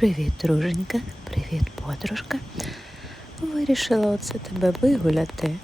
Привіт, друженька, привіт, подружка. Вирішила оце тебе вигуляти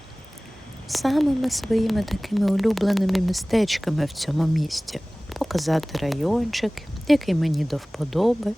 самими своїми такими улюбленими містечками в цьому місті. Показати райончик, який мені до вподоби.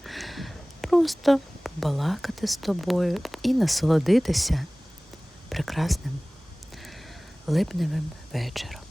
Просто побалакати з тобою і насолодитися прекрасним липневим вечором.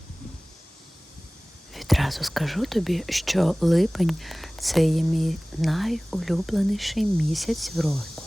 Відразу скажу тобі, що липень це є мій найулюбленіший місяць в року.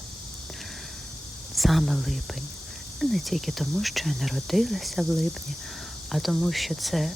Саме липень. Не тільки тому, що я народилася в липні, а тому, що це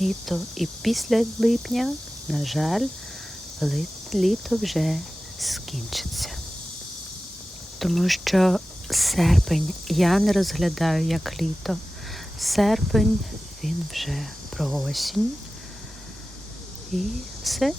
літо і після липня, на жаль, літо вже скінчиться. Тому що серпень я не розглядаю як літо. Серпень він вже про осінь. І все.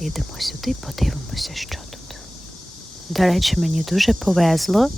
Йдемо сюди, подивимося, що тут. До речі, мені дуже повезло,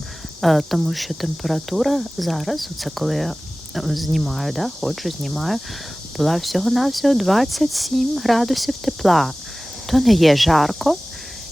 е, тому що температура зараз, це коли я е, знімаю, да, ходжу, знімаю, була всього-навсього 27 градусів тепла. То не є жарко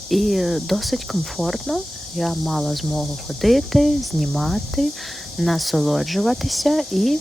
і досить комфортно. Я мала змогу ходити, знімати, насолоджуватися і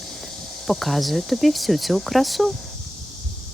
показую тобі всю цю красу.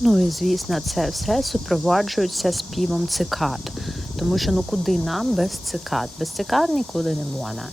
Ну і звісно, це все супроводжується співом цикад. Тому що ну куди нам без цикад? Без цикад нікуди не можна.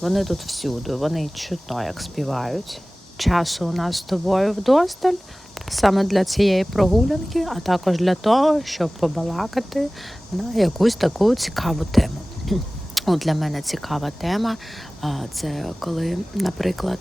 Вони тут всюди, вони чутно як співають. Часу у нас з тобою вдосталь саме для цієї прогулянки, а також для того, щоб побалакати на якусь таку цікаву тему. От для мене цікава тема це коли, наприклад,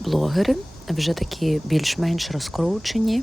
блогери вже такі більш-менш розкручені,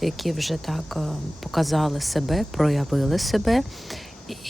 які вже так е, показали себе, проявили себе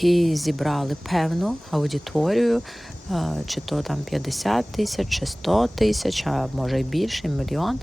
і зібрали певну аудиторію, е, чи то там 50 тисяч, чи 100 тисяч, а може й більше, мільйон.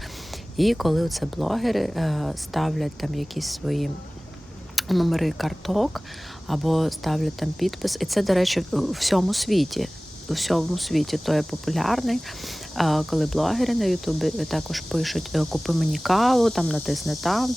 І коли це блогери е, ставлять там якісь свої номери карток або ставлять там підпис. І це, до речі, у всьому світі. У всьому світі то є популярний. А Коли блогери на Ютубі також пишуть е, купи мені каву, там натисни там,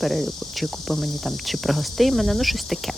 чи купи мені там, чи пригости мене, ну щось таке.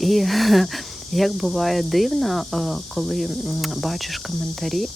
І як буває дивно, е, коли бачиш коментарі,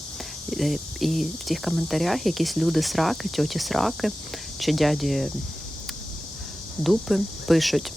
е, і в тих коментарях якісь люди сраки, тьоті сраки чи дяді дупи пишуть.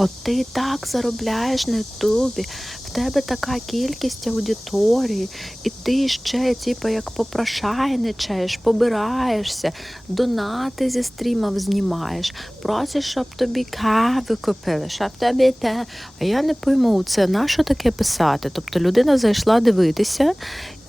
От ти так заробляєш на Ютубі, в тебе така кількість аудиторії, і ти ще, типу, як попрошайничаєш, побираєшся, донати зі стрімів знімаєш, просиш, щоб тобі кави купили, щоб тобі те. А я не пойму, це на що таке писати? Тобто людина зайшла дивитися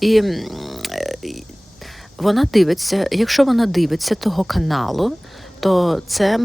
і. Вона дивиться, якщо вона дивиться того каналу, то це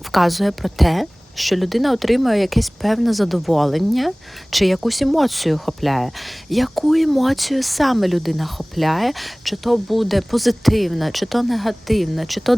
вказує про те, що людина отримує якесь певне задоволення чи якусь емоцію хопляє. Яку емоцію саме людина хопляє, чи то буде позитивна, чи то негативна, чи то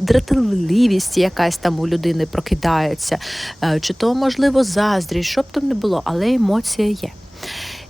дратівливість якась там у людини прокидається, е, чи то, можливо, заздрість, що б там не було, але емоція є.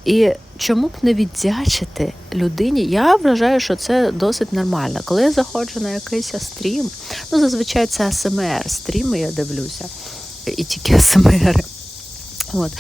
І чому б не віддячити людині? Я вважаю, що це досить нормально. Коли я заходжу на якийсь стрім, ну зазвичай це АСМР, стріми я дивлюся, і тільки АСМР. От,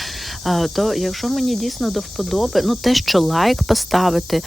то якщо мені дійсно до вподоби, ну те, що лайк поставити,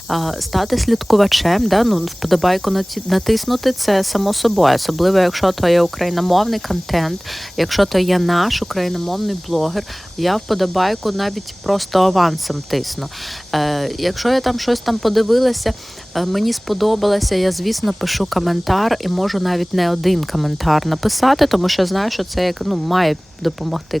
стати слідкувачем, да, ну, вподобайку натиснути, це само собою, особливо якщо то є україномовний контент, якщо то є наш україномовний блогер, я вподобайку навіть просто авансом тисну. Е, якщо я там щось там подивилася, е, мені сподобалося, я звісно пишу коментар і можу навіть не один коментар написати, тому що знаю, що це як ну має допомогти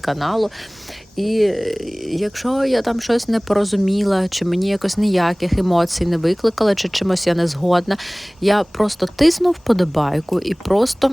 каналу. І е, якщо я там щось не порозуміла, чи мені якось ніяких емоцій не викликала, чи чимось я не згодна, я просто тисну вподобайку і просто.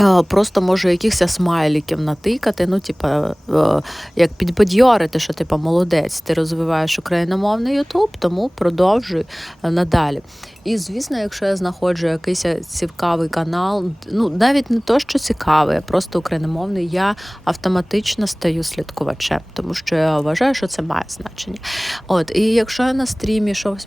е, Просто можу якихось смайликів натикати, ну, типа, е, як підбадьорити, що типа молодець, ти розвиваєш україномовний Ютуб, тому продовжуй надалі. І звісно, якщо я знаходжу якийсь цікавий канал, ну навіть не то, що цікавий, а просто україномовний, я автоматично стаю слідкувачем, тому що я вважаю, що це має значення. От, і якщо я на стрімі щось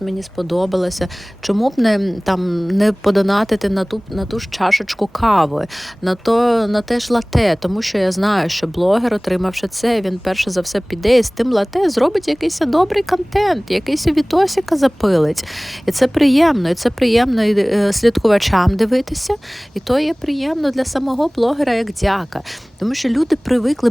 мені сподобалося, чому б не там не подонатити на ту на ту ж чашечку кави, на то на те ж лате, тому що я знаю, що блогер, отримавши це, він перше за все піде і з тим лате зробить якийсь добрий контент, якийсь відосика запилить. І це приємно, і це приємно і е, слідкувачам дивитися, і то є приємно для самого блогера як дяка. Тому що люди привикли,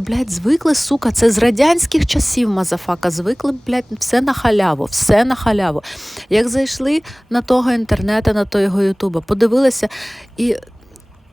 блядь, звикли, сука, це з радянських часів мазафака, звикли, блядь, все на халяву, все на халяву. Як зайшли на того інтернету, на того ютуба, подивилися і.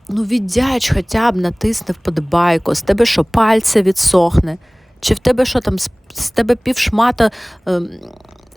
Ну, віддяч хоча б натисни вподобайку, з тебе що пальце відсохне, чи в тебе що там, з, тебе півшмата, ем,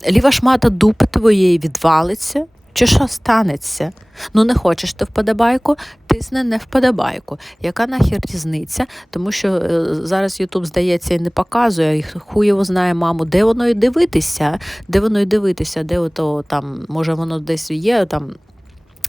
ліва шмата дупи твоєї відвалиться, чи що станеться? Ну, не хочеш ти вподобайку, тисни не вподобайку. Яка нахер різниця? Тому що е, зараз Ютуб, здається, і не показує, і хуєво знає, маму, де воно і дивитися, де воно і дивитися, де ото там, може, воно десь є там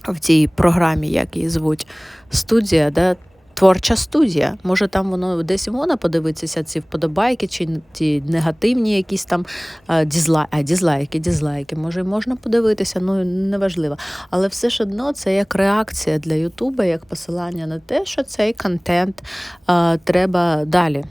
в цій програмі, як її звуть, студія, да? Творча студія. Може, там воно десь вона подивитися, ці вподобайки, чи ті негативні якісь там а, дізлай... а, дізлайки, дізлайки. Може, можна подивитися, ну неважливо. Але все ж одно це як реакція для Ютуба, як посилання на те, що цей контент а, треба далі.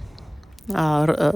Е,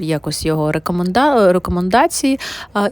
Якось його рекоменда... рекомендації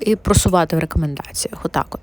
і просувати в рекомендаціях. Отак от.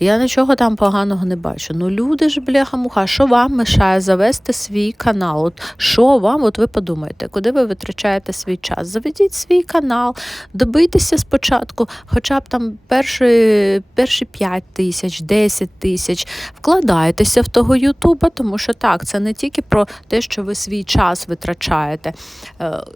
Я нічого там поганого не бачу. Ну люди ж, бляха-муха, що вам мешає завести свій канал? От що вам, от ви подумаєте, куди ви витрачаєте свій час? Заведіть свій канал, добийтеся спочатку, хоча б там перші, перші 5 тисяч, 10 тисяч. Вкладайтеся в того Ютуба, тому що так, це не тільки про те, що ви свій час витрачаєте.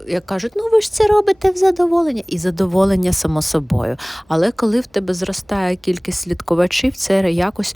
Як кажуть, ну ви ж це робите в задоволення, і задоволення само собою. Але коли в тебе зростає кількість слідкувачів, це якось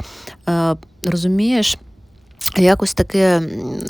е, розумієш. Якось таке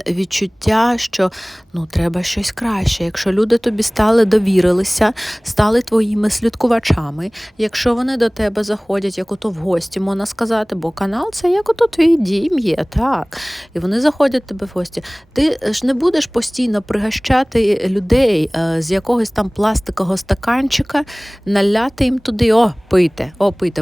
відчуття, що ну треба щось краще. Якщо люди тобі стали довірилися, стали твоїми слідкувачами. Якщо вони до тебе заходять, як ото в гості, можна сказати, бо канал це як ото твій дім є, так. І вони заходять тебе в гості. Ти ж не будеш постійно пригощати людей е, з якогось там пластикового стаканчика, наляти їм туди, о, пийте, о, пийте,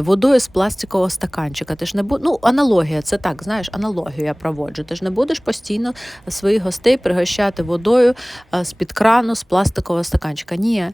водою з пластикового стаканчика. Ти ж не бу... ну, аналогія, це так, знаєш, аналогію я проводжу. Ти ж не будеш постійно своїх гостей пригощати водою е, з-під крану, з пластикового стаканчика. Ні.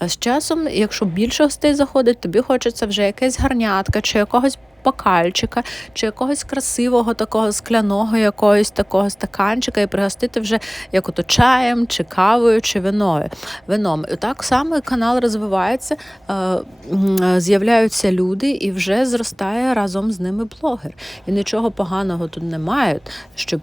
З часом, якщо більше гостей заходить, тобі хочеться вже якесь гарнятка чи якогось бокальчика, чи якогось красивого такого скляного якогось такого стаканчика і пригостити вже як ото чаєм, чи кавою, чи виною. вином. І так само канал розвивається, е, е, з'являються люди і вже зростає разом з ними блогер. І нічого поганого тут немає, щоб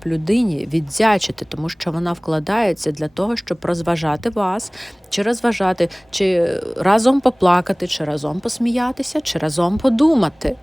людині віддячити, тому що вона вкладається для того, щоб розважати вас, чи розважати, чи разом поплакати, чи разом посміятися, чи разом подумати.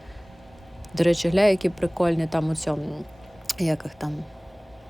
До речі, гля, які прикольні там у цьому, як їх там.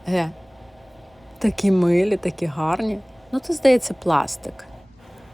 Ге. Такі милі, такі гарні. Ну, це здається пластик.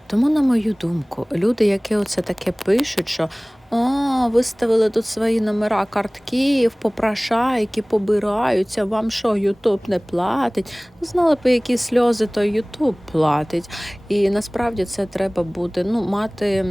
Тому, на мою думку, люди, які оце таке пишуть, що о, виставили тут свої номера картків, попрошайки, побираються, вам що, Ютуб не платить? Ну, знали б, які сльози, то Ютуб платить. І насправді це треба буде ну, мати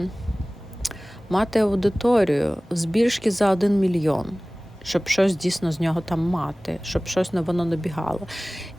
мати аудиторію збільшки за один мільйон, щоб щось дійсно з нього там мати, щоб щось воно набігало.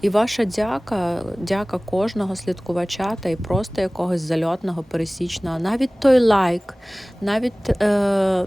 І ваша дяка, дяка кожного слідкувача та і просто якогось зальотного, пересічного, навіть той лайк, навіть е,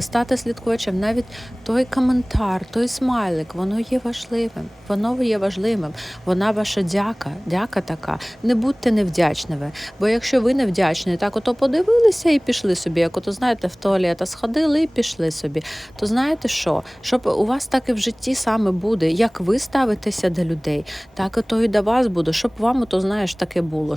стати слідкувачем, навіть той коментар, той смайлик, воно є важливим. Воно є важливим. Вона ваша дяка, дяка така. Не будьте невдячними. Бо якщо ви невдячні, так ото подивилися і пішли собі, як ото знаєте, в туалет сходили і пішли собі. То знаєте що? Щоб у вас так і в житті саме буде, як ви ставитеся до людей, так то і до вас буде, щоб вам ото знаєш таке було,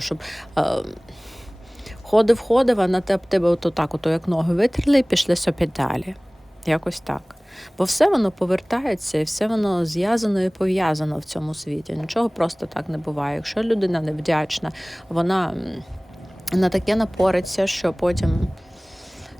щоб. Е, Ходив, ходив, а на тебе, тебе ото так, ото як ноги витерли і пішли собі далі. Якось так. Бо все воно повертається і все воно зв'язано і пов'язано в цьому світі. Нічого просто так не буває. Якщо людина невдячна, вона на таке напориться, що потім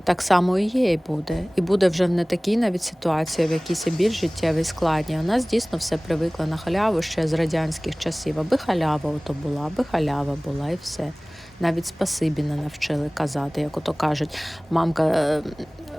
так само і є, і буде. І буде вже в не такій навіть ситуації, в якійсь більш життєвій складні. У нас дійсно все привикло на халяву ще з радянських часів, аби халява ото була, аби халява була, і все. Навіть спасибі не навчили казати, як ото кажуть, мамка е,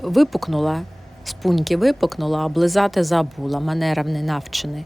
випукнула, з пуньки випукнула, а облизати забула, манерам не навчений.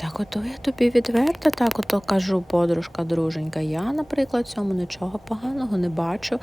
Так ото я тобі відверто, так ото кажу, подружка, друженька. Я, наприклад, цьому нічого поганого не бачу.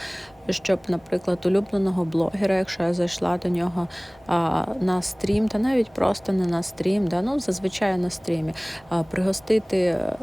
Щоб, наприклад, улюбленого блогера, якщо я зайшла до нього а, на стрім, та навіть просто не на стрім, да, ну зазвичай на стрімі, а, пригостити е,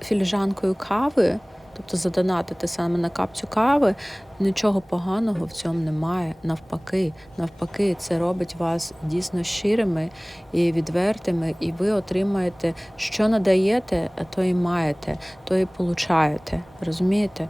філіжанкою кави. Тобто задонатити саме на капцю кави, нічого поганого в цьому немає. Навпаки, навпаки, це робить вас дійсно щирими і відвертими, і ви отримаєте, що надаєте, то і маєте, то і получаєте. Розумієте?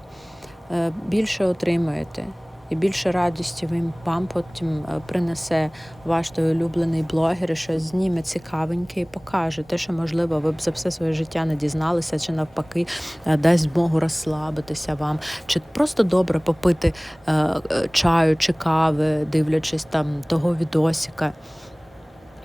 Е, Більше отримаєте. І більше радості він вам потім е, принесе ваш той улюблений блогер, і щось зніме цікавеньке і покаже те, що можливо ви б за все своє життя не дізналися, чи навпаки е, дасть змогу розслабитися вам, чи просто добре попити е, чаю чи кави, дивлячись там того відосика.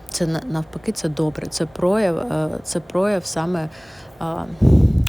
Це навпаки, це добре. Це прояв, це прояв саме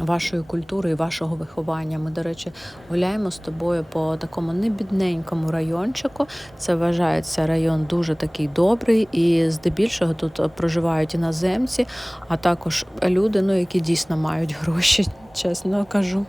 вашої культури і вашого виховання. Ми, до речі, гуляємо з тобою по такому небідненькому райончику. Це вважається район дуже такий добрий, і здебільшого тут проживають іноземці, а також люди, ну які дійсно мають гроші, чесно кажу.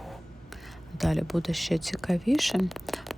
Далі буде ще цікавіше.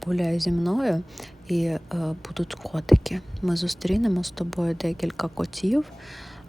Гуляй зі мною і е, будуть котики. Ми зустрінемо з тобою декілька котів.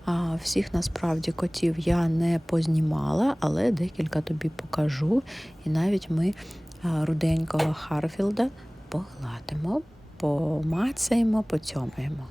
А всіх насправді котів я не познімала, але декілька тобі покажу. І навіть ми руденького Харфілда погладимо, помацаємо, поцьомаємо.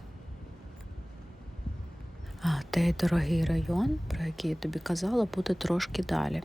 А той дорогий район, про який я тобі казала, буде трошки далі.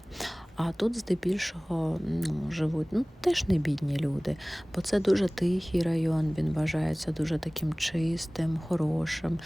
А тут здебільшого ну, живуть ну, теж не бідні люди, бо це дуже тихий район, він вважається дуже таким чистим, хорошим.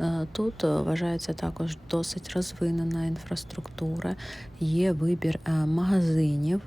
Е, Тут е, вважається також досить розвинена інфраструктура, є вибір е, магазинів.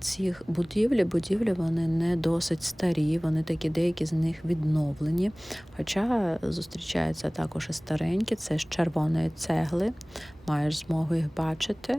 Ці будівлі, будівлі вони не досить старі, вони такі деякі з них відновлені. Хоча зустрічаються також і старенькі, це з червоної цегли, маєш змогу їх бачити.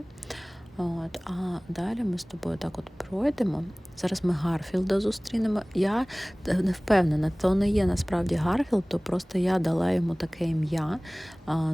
От, а далі ми з тобою так от пройдемо. Зараз ми Гарфілда зустрінемо. Я не впевнена, то не є насправді Гарфілд, то просто я дала йому таке ім'я,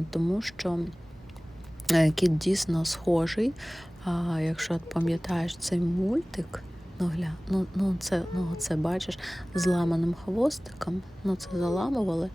тому що е, кіт дійсно схожий. А якщо пам'ятаєш цей мультик, ну гля, ну, ну це ну це бачиш з ламаним хвостиком, ну це заламували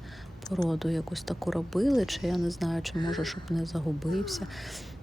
породу, якусь таку робили, чи я не знаю, чи може, щоб не загубився.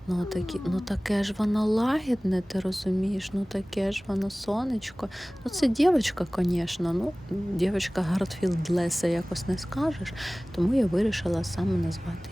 Ну, такі, ну таке ж воно лагідне, ти розумієш, ну таке ж воно сонечко. Ну це дівчинка, звісно. Ну, дівчинка Гартфілд Леса якось не скажеш, тому я вирішила саме назвати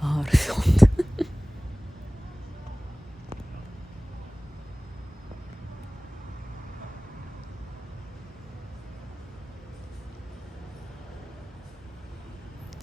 Гарфілд.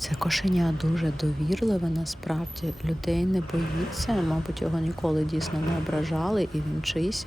Це кошеня дуже довірливе, насправді людей не боїться. Мабуть, його ніколи дійсно не ображали і він чийся.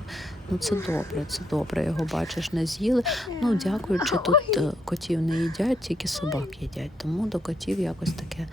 Ну це добре, це добре. Його бачиш, не з'їли. Ну, дякуючи, тут е, котів не їдять, тільки собак їдять. Тому до котів якось таке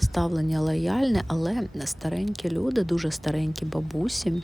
ставлення лояльне, але старенькі люди, дуже старенькі бабусі,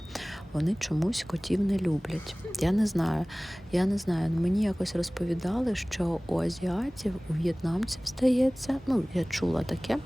вони чомусь котів не люблять. Я не знаю. Я не знаю. Мені якось розповідали, що у азіатів, у в'єтнамців здається, ну я чула таке.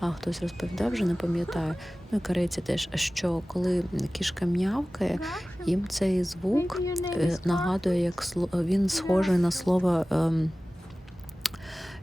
А хтось розповідав, вже не пам'ятаю. Ну і корейці теж, що коли кішка м'явкає, їм цей звук е, нагадує, як він схожий на слово.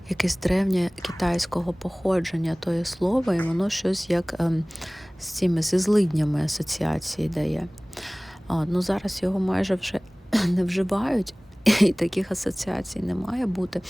Якесь древнє китайського походження тоє слово, і воно щось як ем, з цими зі злиднями асоціації дає. А, ну зараз його майже вже не вживають, і таких асоціацій не має бути.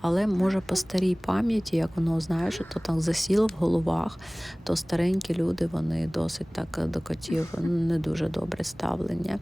Але може по старій пам'яті, як воно знаєш, то так засіло в головах, то старенькі люди вони досить так до котів не дуже добре ставлення.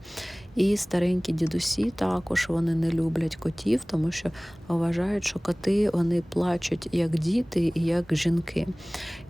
І старенькі дідусі також вони не люблять котів, тому що вважають, що коти вони плачуть як діти і як жінки.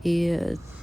І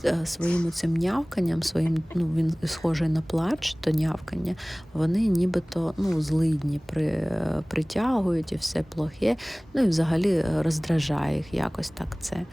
е, своїм цим нявканням, своїм, ну він схожий на плач, то нявкання, вони нібито ну, злидні при, притягують і все плохе. Ну і взагалі е, роздражає їх якось так це.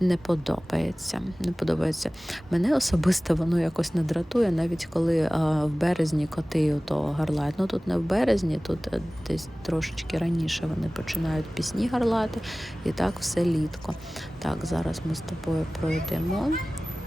Не подобається. Не подобається. Мене особисто воно якось не дратує, навіть коли а, в березні коти ото гарлають. Ну тут не в березні, тут е, десь трошечки раніше вони починають пісні гарлати, і так все літко. Так, зараз ми з тобою пройдемо,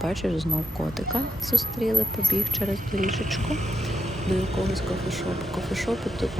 бачиш, знов котика зустріли, побіг через доріжечку до якогось кофешопу. Кофешопи тут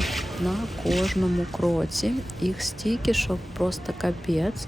на кожному кроці. Їх стільки, що просто капець.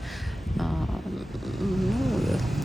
Ну,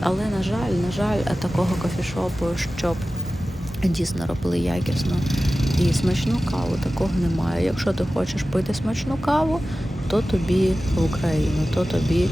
але, на жаль, на жаль, такого кофішопу, щоб дійсно робили якісно і смачну каву, такого немає. Якщо ти хочеш пити смачну каву, то тобі в Україну, то тобі.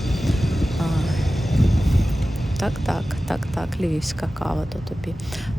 Так, так, так, так, львівська кава то тобі.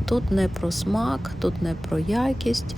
Тут не про смак, тут не про якість,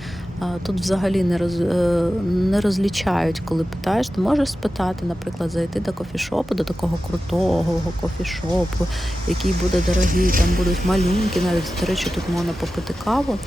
тут взагалі не роз, е, не розлічають, коли питаєш. Ти можеш спитати, наприклад, зайти до кофішопу, до такого крутого кофішопу, який буде дорогий, там будуть малюнки, навіть, до речі, тут можна попити каву,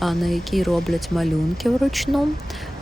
на якій роблять малюнки вручну,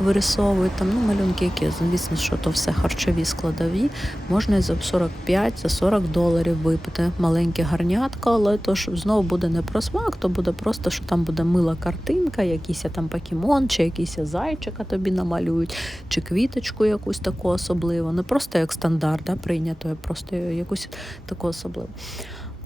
вирисовують там ну, малюнки, які, звісно, що то все харчові складові. Можна за 45, за 40 доларів випити маленьке гарнятко, але то ж знову буде не про смак, то буде просто, що там буде мила картинка, якийсь там покемон, чи якийсь зайчика тобі намалюють, чи квіточку якусь таку особливу. Не просто як стандарт, да, прийнято, а просто якусь таку особливу.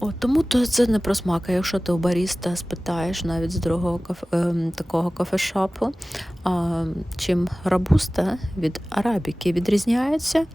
От, тому то це не про смак. Якщо ти у баріста спитаєш навіть з дорогого кафе, е, такого кафешопу, а, чим рабуста від арабіки відрізняється,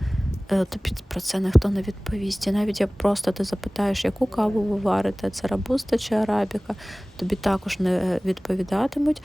е, тобі про це ніхто не відповість. І навіть як просто ти запитаєш, яку каву ви варите, це рабуста чи арабіка, тобі також не відповідатимуть.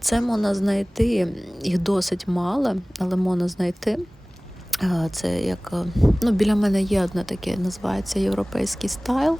Це можна знайти, їх досить мало, але можна знайти. Е, Це як е, ну, біля мене є одне таке, називається європейський стайл.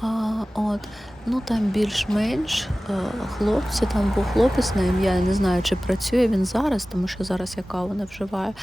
А, от. Ну там більш-менш е, хлопці, там був хлопець на ім'я, я не знаю, чи працює він зараз, тому що зараз я каву не вживаю.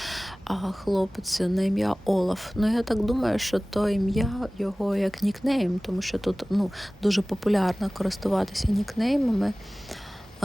А хлопець на ім'я Олаф. Ну я так думаю, що то ім'я його як нікнейм, тому що тут ну, дуже популярно користуватися нікнеймами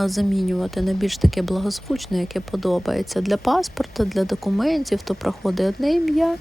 замінювати на більш таке благозвучне, яке подобається. Для паспорта, для документів, то проходить одне ім'я,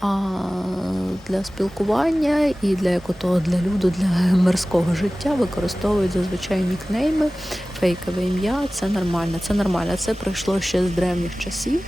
а для спілкування і для якого для люду, для мирського життя використовують зазвичай нікнейми, фейкове ім'я. Це нормально. Це нормально. Це пройшло ще з древніх часів.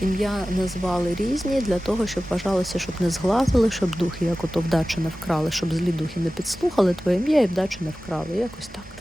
Ім'я назвали різні для того, щоб вважалося, щоб не зглазили, щоб духи, як ото вдачу не вкрали, щоб злі духи не підслухали твоє ім'я і вдачу не вкрали. Якось так.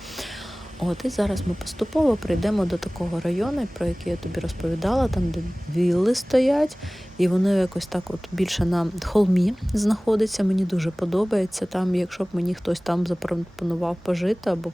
От і зараз ми поступово прийдемо до такого району, про який я тобі розповідала, там де вілли стоять, і воно якось так от більше на холмі знаходиться. Мені дуже подобається. Там, якщо б мені хтось там запропонував пожити, або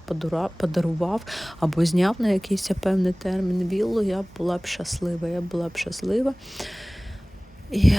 подарував, або зняв на якийсь певний термін віллу, я була б щаслива. Я була б щаслива. І,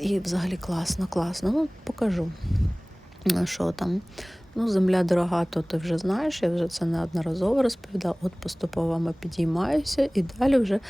і взагалі класно, класно. Ну, покажу, що там. Ну, земля дорога, то ти вже знаєш, я вже це неодноразово розповідала. От поступово ми підіймаюся, і далі вже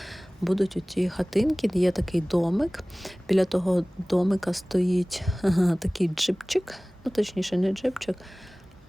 будуть у ті хатинки, є такий домик. Біля того домика стоїть такий джипчик, ну точніше, не джипчик.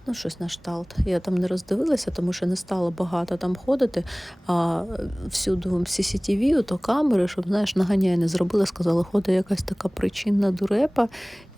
Ну, щось на кшталт. Я там не роздивилася, тому що не стало багато там ходити. А всюди CCTV, то камери, щоб знаєш, наганяй не зробили, сказали, ходить якась така причинна дурепа,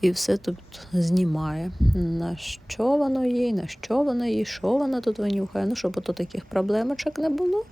і все тут знімає. На що воно їй, на що воно їй, що вона тут винюхає. Ну, щоб ото таких проблемочок не було,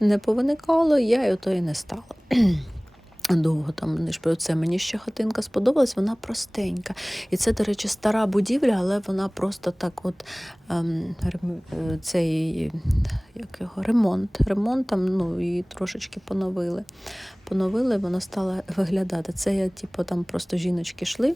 не повиникало, я й ото і не стала. Довго там не про це мені ще хатинка сподобалась, вона простенька. І це, до речі, стара будівля, але вона просто так, от ем, е, цей як його, ремонт. Ремонт там ну, її трошечки поновили. Поновили, вона стала виглядати. Це я, типу, там просто жіночки йшли,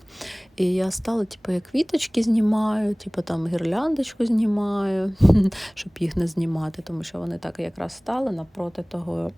і я стала, типу, як квіточки знімаю, типу там гірляндочку знімаю, щоб їх не знімати, тому що вони так якраз стали напроти того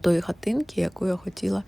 тої хатинки, яку я хотіла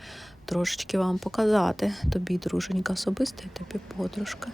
трошечки вам показати. Тобі, друженька, особиста і тобі подружка.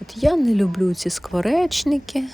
От я не люблю ці скворечники.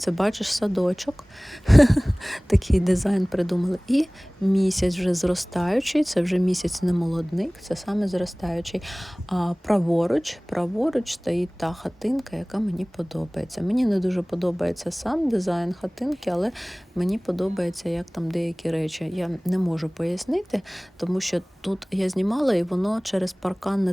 Це бачиш садочок. Такий дизайн придумали. І місяць вже зростаючий, це вже місяць не молодник, це саме зростаючий. А праворуч, праворуч стоїть та хатинка, яка мені подобається. Мені не дуже подобається сам дизайн хатинки, але мені подобається, як там деякі речі. Я не можу пояснити, тому що тут я знімала, і воно через паркан не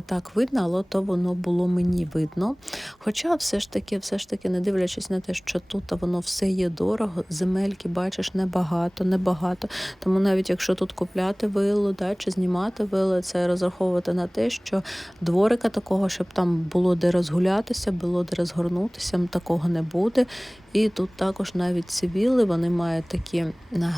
так видно, але то воно було мені видно. Хоча все ж таки, все ж таки, не дивлячись на те, що тут воно все є дорого, земельки бачиш небагато, небагато. Тому навіть якщо тут купляти виллу, да, чи знімати вилли, це розраховувати на те, що дворика такого, щоб там було де розгулятися, було де розгорнутися, такого не буде. І тут також навіть ці вілли, вони мають такі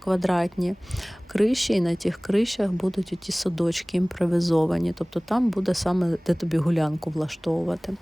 квадратні криші, і на тих кришах будуть оті садочки імпровізовані. Тобто там буде саме де тобі гулянку влаштовувати.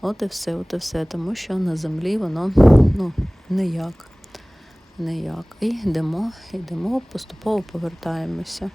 От і все, от і все. Тому що на землі воно ну, ніяк. Ніяк. І йдемо, йдемо, поступово повертаємося.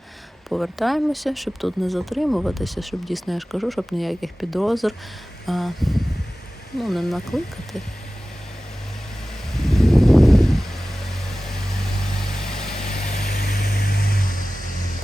Повертаємося, щоб тут не затримуватися, щоб дійсно я ж кажу, щоб ніяких підозр а, ну, не накликати.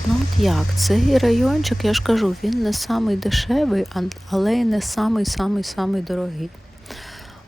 Ну от як, цей райончик, я ж кажу, він не самий дешевий, але й не самий самий самий дорогий.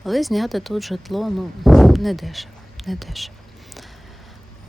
Але зняти тут житло ну, не дешево, не дешево.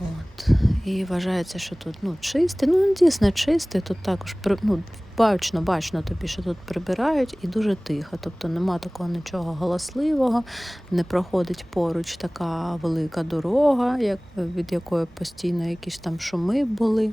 От. І вважається, що тут ну, чистий, ну дійсно чистий, тут також ну, бачно, бачно тобі, що тут прибирають і дуже тихо. Тобто нема такого нічого галасливого, не проходить поруч така велика дорога, як, від якої постійно якісь там шуми були.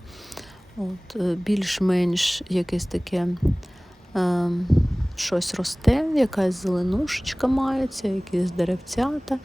От, е, більш-менш якесь таке е, щось росте, якась зеленушечка мається, якісь деревцята,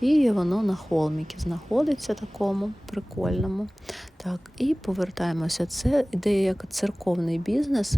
і воно на холміки знаходиться такому прикольному. Так, і повертаємося. Це ідея як церковний бізнес,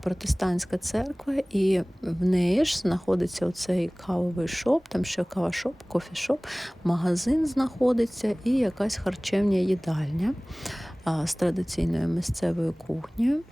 протестантська церква, і в неї ж знаходиться оцей кавовий шоп, там ще кава-шоп, кофішоп, магазин знаходиться і якась харчевня їдальня з традиційною місцевою кухнею.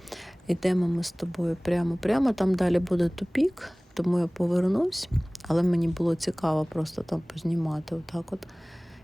Йдемо ми з тобою прямо-прямо. Там далі буде тупік, тому я повернусь. Але мені було цікаво просто там познімати. Отак от.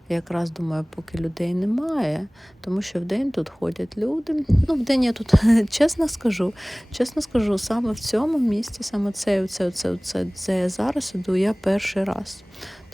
Я якраз думаю, поки людей немає, тому що вдень тут ходять люди. Ну, вдень я тут, чесно скажу, чесно скажу, саме в цьому місці, саме це, оце, оце, оце, це я зараз іду я перший раз.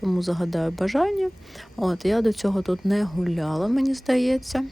Тому загадаю бажання. От я до цього тут не гуляла, мені здається.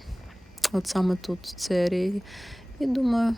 От саме тут в серії. І думаю,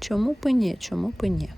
чому б і ні, чому б і ні.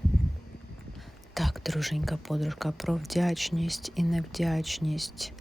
Так, друженька подружка, про вдячність і невдячність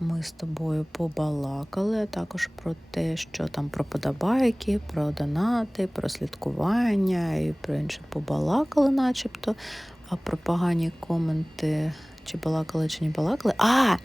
ми з тобою побалакали, а також про те, що там про подобайки, про донати, про слідкування і про інше побалакали, начебто. А про погані коменти, чи балакали, чи не балакали. А!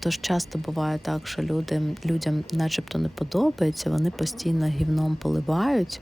Тож часто буває так, що люди, людям начебто не подобається, вони постійно гівном поливають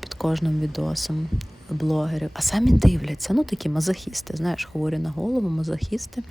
під кожним відосом блогерів, а самі дивляться, ну такі мазохісти, знаєш, хворі на голову, мазохісти.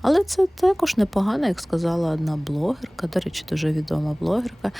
Але це також непогано, як сказала одна блогерка, до речі, дуже відома блогерка,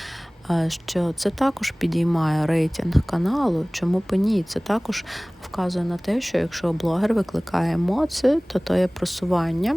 що це також підіймає рейтинг каналу. Чому і ні? Це також вказує на те, що якщо блогер викликає емоції, то то є просування.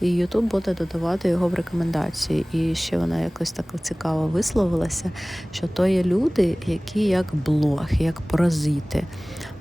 І Ютуб буде додавати його в рекомендації. І ще вона якось так цікаво висловилася, що то є люди, які як блоги, як паразити,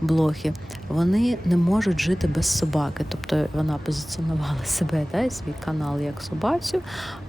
блоги, вони не можуть жити без собаки. Тобто вона позиціонувала себе, да, свій канал як собацю,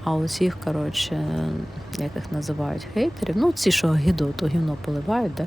а ось їх, коротше, як їх називають хейтерів, ну ці, що гідоту, гівно поливають, да,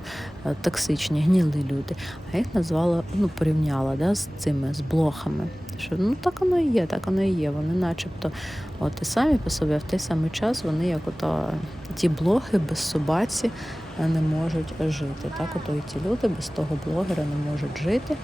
токсичні, гніли люди, а їх назвала, ну, порівняла да, з цими, з блохами. Що ну так воно і є, так воно і є. Вони начебто, от і самі по собі, а в той самий час вони, як ото ті блоги без собаці не можуть жити. Так, ото і ті люди без того блогера не можуть жити.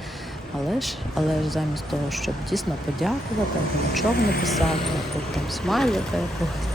Але ж, але ж замість того, щоб дійсно подякувати, або нічого не писати, або там смайлика якогось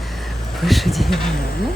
пишуть. Ну,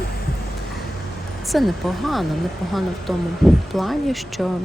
це непогано, непогано в тому плані, що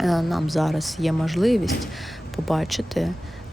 е, нам зараз є можливість побачити,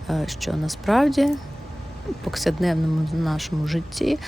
е, що насправді в повсякденному нашому житті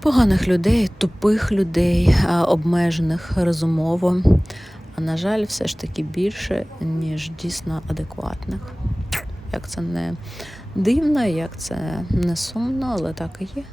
поганих людей, тупих людей, е, обмежених розумово, а на жаль, все ж таки більше, ніж дійсно адекватних. Як це не дивно, як це не сумно, але так і є.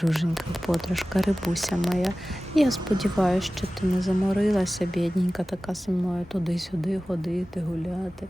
Друженька, подружка, рибуся моя. Я сподіваюся, що ти не заморилася, бідненька така зі мною туди-сюди ходити, гуляти.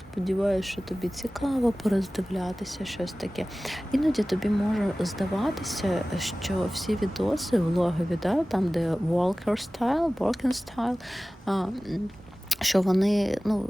Сподіваюся, що тобі цікаво пороздивлятися щось таке. Іноді тобі може здаватися, що всі відоси влогові, да, там, де walker style, walking style, що вони, ну,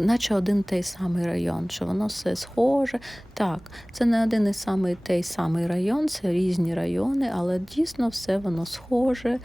наче один той самий район, що воно все схоже. Так, це не один і самий той самий район, це різні райони, але дійсно все воно схоже.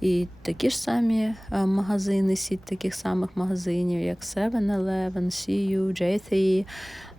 І такі ж самі е, магазини, сіть таких самих магазинів, як 7-Eleven, CU, J3,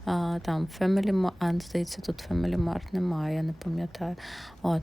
а, там Family Mart, а, здається, тут Family Mart немає, я не пам'ятаю. От.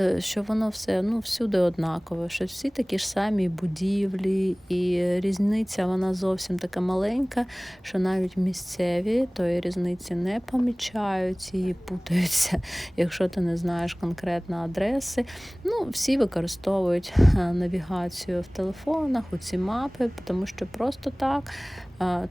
Е, Що воно все ну, всюди однакове, що всі такі ж самі будівлі, і різниця вона зовсім така маленька, що навіть місцеві тої різниці не помічають і путаються, якщо ти не знаєш конкретно адреси. Ну, всі використовують е, навігацію в телефонах, у ці мапи, тому що просто так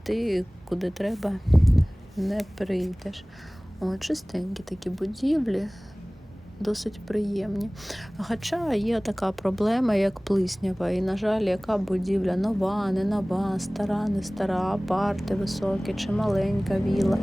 ти куди треба не прийдеш. О, чистенькі такі будівлі, досить приємні. Хоча є така проблема, як плиснява. І, на жаль, яка будівля нова, не нова, стара, не стара, апарти високі чи маленька віла.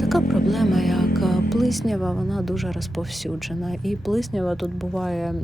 Така проблема, як е, плиснява, вона дуже розповсюджена. І плиснява тут буває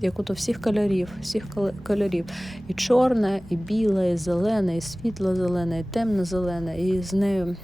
як ото всіх кольорів, всіх кольорів. І чорне, і біле, і зелене, і світло-зелене, і темно-зелене. І з нею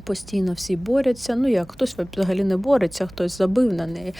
постійно всі борються. Ну як хтось взагалі не бореться, хтось забив на неї.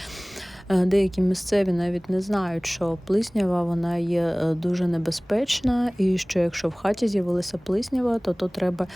Е, Деякі місцеві навіть не знають, що плиснява вона є е, дуже небезпечна, і що якщо в хаті з'явилася плиснява, то то треба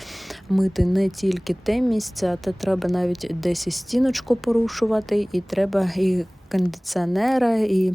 мити не тільки те місце, а то треба навіть десь і стіночку порушувати, і треба і кондиціонера, і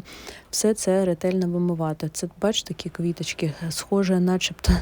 все це ретельно вимивати. Це бач такі квіточки, схоже, начебто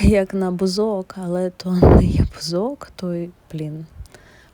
як на бузок, але то не є бузок, то й, блін.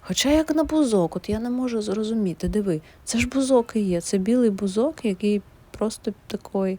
Хоча як на бузок, от я не можу зрозуміти. Диви, це ж бузок і є. Це білий бузок, який просто такий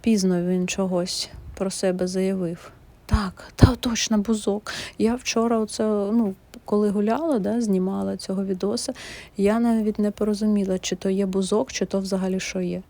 пізно він чогось про себе заявив. Так, та точно бузок. Я вчора оце, ну, коли гуляла, да, знімала цього відоса, я навіть не порозуміла, чи то є бузок, чи то взагалі що є.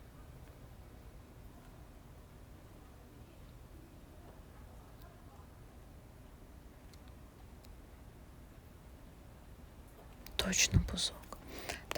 Точно бузок.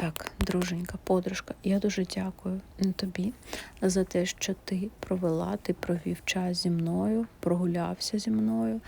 Так, друженька, подружка, я дуже дякую тобі за те, що ти провела, ти провів час зі мною, прогулявся зі мною,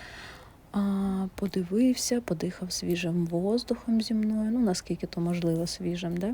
подивився, подихав свіжим воздухом зі мною, ну наскільки то можливо свіжим, да?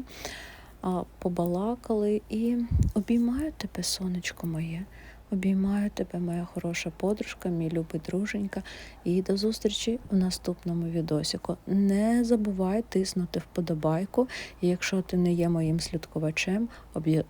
побалакали і обіймаю тебе, сонечко моє. Обіймаю тебе, моя хороша подружка, мій любий друженька. І до зустрічі в наступному відосіку. Не забувай тиснути вподобайку. І якщо ти не є моїм слідкувачем,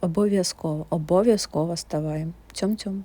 обов'язково, обов'язково ставай. Цьом-цьом.